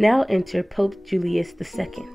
Now enter Pope Julius II,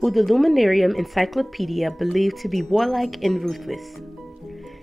who the Luminarium Encyclopedia believed to be warlike and ruthless.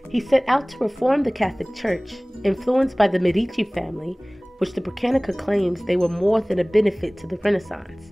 He set out to reform the Catholic Church, influenced by the Medici family, which the Britannica claims they were more than a benefit to the Renaissance.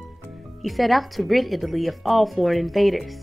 He set out to rid Italy of all foreign invaders.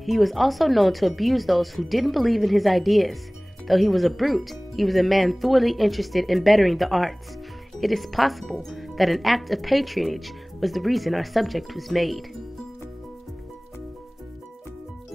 He was also known to abuse those who didn't believe in his ideas. Though he was a brute, he was a man thoroughly interested in bettering the arts. It is possible that an act of patronage was the reason our subject was made.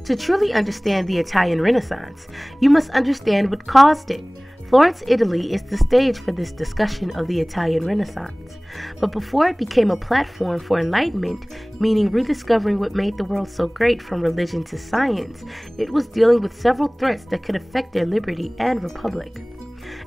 To truly understand the Italian Renaissance, you must understand what caused it. Florence, Italy is the stage for this discussion of the Italian Renaissance. But before it became a platform for enlightenment, meaning rediscovering what made the world so great from religion to science, it was dealing with several threats that could affect their liberty and republic.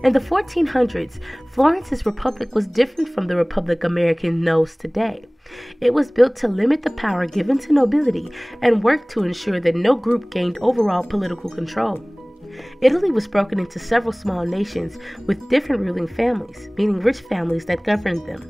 In the 1400s, Florence's republic was different from the republic America knows today. It was built to limit the power given to nobility and work to ensure that no group gained overall political control. Italy was broken into several small nations with different ruling families, meaning rich families that governed them.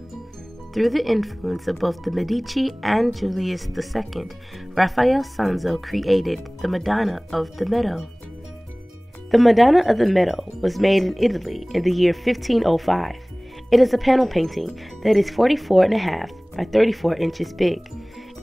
Through the influence of both the Medici and Julius II, Raphael Sanzio created the Madonna of the Meadow. The Madonna of the Meadow was made in Italy in the year 1505. It is a panel painting that is 44.5 by 34 inches big.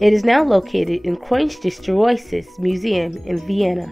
It is now located in Königlich Museum in Vienna.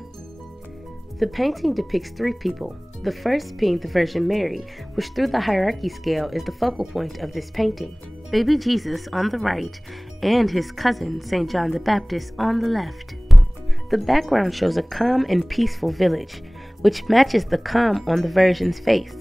The painting depicts three people, the first being the Virgin Mary, which through the hierarchy scale is the focal point of this painting. Baby Jesus on the right, and his cousin, St. John the Baptist, on the left. The background shows a calm and peaceful village which matches the calm on the Virgin's face.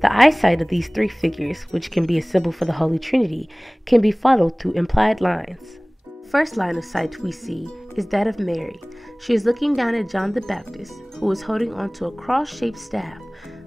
The eyesight of these three figures, which can be a symbol for the Holy Trinity, can be followed through implied lines. First line of sight we see is that of Mary. She is looking down at John the Baptist, who is holding onto a cross shaped staff,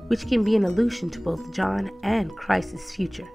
which can be an allusion to both John and Christ's future.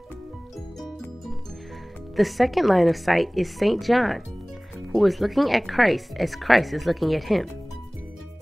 The second line of sight is St. John, who is looking at Christ as Christ is looking at him.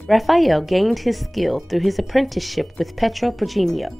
Raphael gained his skill through his apprenticeship with Pietro Perugino.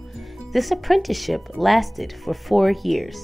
This apprenticeship lasted for four years.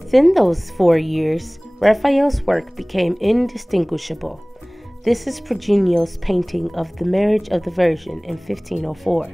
Within those four years, Raphael's work became indistinguishable. This is Perugino's painting of the Marriage of the Virgin in 1504.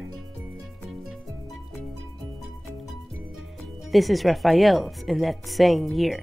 This is Raphael's in that same year.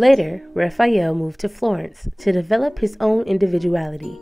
Later, Raphael moved to Florence to develop his own individuality.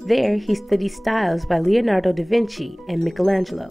There, he studied styles by Leonardo da Vinci and Michelangelo.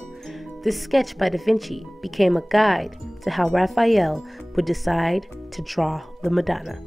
This sketch by da Vinci became a guide to how Raphael would decide to draw the Madonna.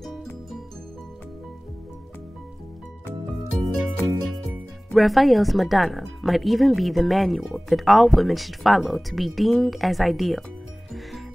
Raphael's Madonna might even be the manual that all women should follow to be deemed as ideal.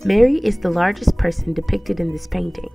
Mary is the largest person depicted in this painting.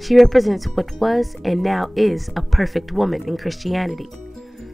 She represents what was and now is a perfect woman in Christianity.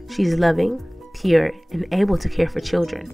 She's loving, pure, and able to care for children.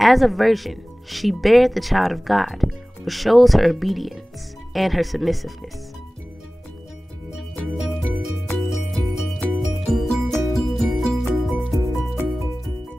As a virgin, she bare the child of God, which shows her obedience and her submissiveness.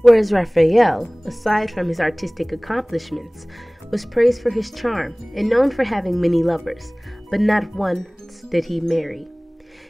Whereas Raphael, aside from his artistic accomplishments, was praised for his charm and known for having many lovers, but not once did he marry.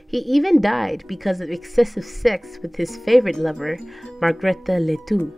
He even died because of excessive sex with his favorite lover, Margherita Letou,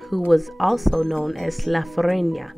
who was also known as La Fornarina.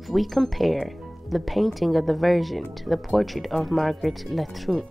If we compare the painting of the Virgin to the portrait of Margaret Letou,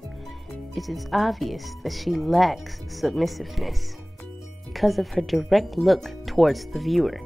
it is obvious that she lacks submissiveness because of her direct look towards the viewer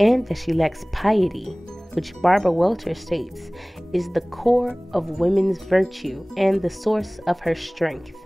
and that she lacks piety, which Barbara Welter states is the core of women's virtue and the source of her strength.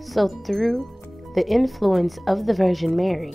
So, through the influence of the Virgin Mary,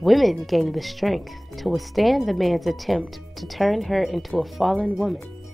women gain the strength to withstand the man's attempt to turn her into a fallen woman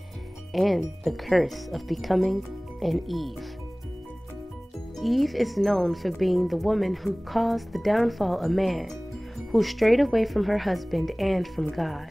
and the curse of becoming an Eve. Eve is known for being the woman who caused the downfall of man who strayed away from her husband and from God.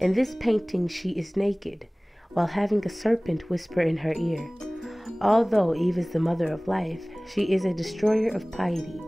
In this painting, she is naked, while having a serpent whisper in her ear. Although Eve is the mother of life, she is a destroyer of piety.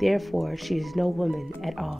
Therefore, she is no woman at all.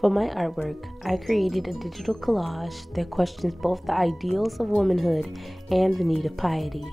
For my artwork, I created a digital collage that questions both the ideals of womanhood and the need of piety.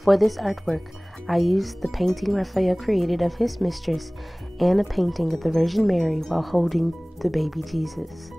For this artwork, I used the painting Raphael created of his mistress and a painting of the Virgin Mary while holding the baby Jesus.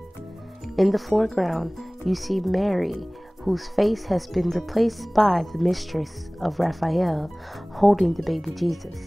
In the foreground, you see Mary, whose face has been replaced by the mistress of Raphael holding the baby Jesus.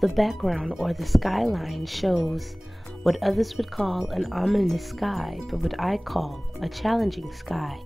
The background or the skyline shows what others would call an ominous sky, but what I call a challenging sky,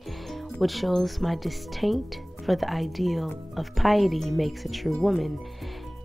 which shows my disdain for the ideal of piety makes a true woman,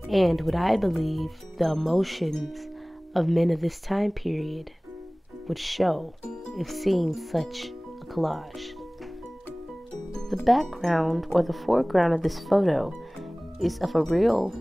and what I believe the emotions of men of this time period would show if seeing such a collage. The background or the foreground of this photo is of a real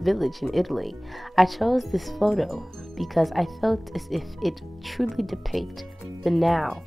village in Italy. I chose this photo because I felt as if it truly depicts the now,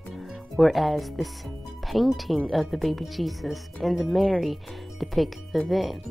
whereas this painting of the baby Jesus and the Mary depict the then.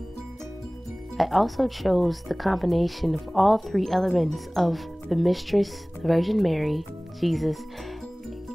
I also chose the combination of all three elements of the Mistress, the Virgin Mary, Jesus,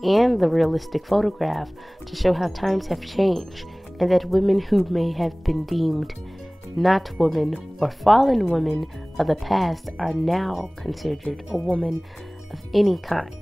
and the realistic photograph to show how times have changed and that women who may have been deemed not women or fallen women of the past are now considered a woman of any kind,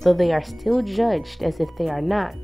though they are still judged as if they are not.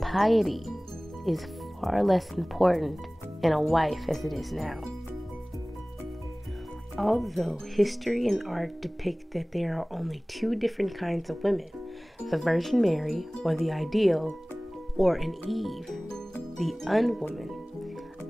Piety is far less important in a wife as it is now. Although history and art depict that there are only two different kinds of women the Virgin Mary, or the ideal, or an Eve, the unwoman,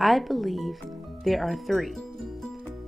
I believe there are three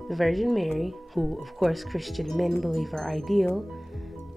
the Virgin Mary, who, of course, Christian men believe are ideal,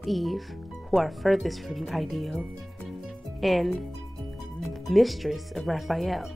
Eve, who are furthest from ideal, and mistress of Raphael,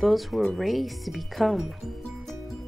those who were raised to become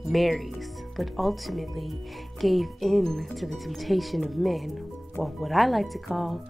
Marys, but ultimately gave in to the temptation of men, or what I like to call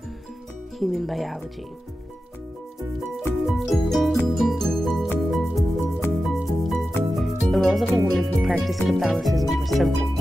human biology. The roles of a woman who practiced Catholicism were simple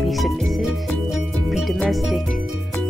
be submissive, be domestic,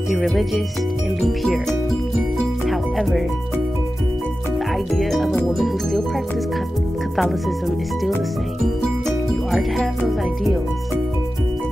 be religious, and be pure. However, woman who still practices Catholicism is still the same. You are to have those ideals,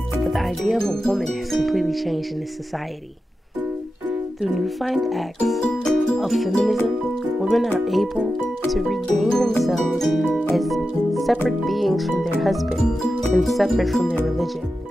but the idea of a woman has completely changed in this society. Through newfound acts of feminism, women are able to regain themselves as separate beings from their husband and separate from their religion.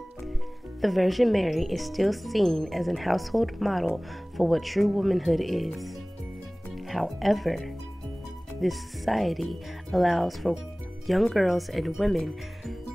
The Virgin Mary is still seen as a household model for what true womanhood is. However, this society allows for young girls and women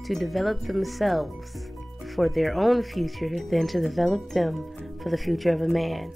to develop themselves for their own future than to develop them for the future of a man.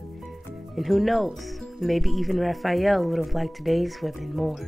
And who knows, maybe even Raphael would have liked today's women more.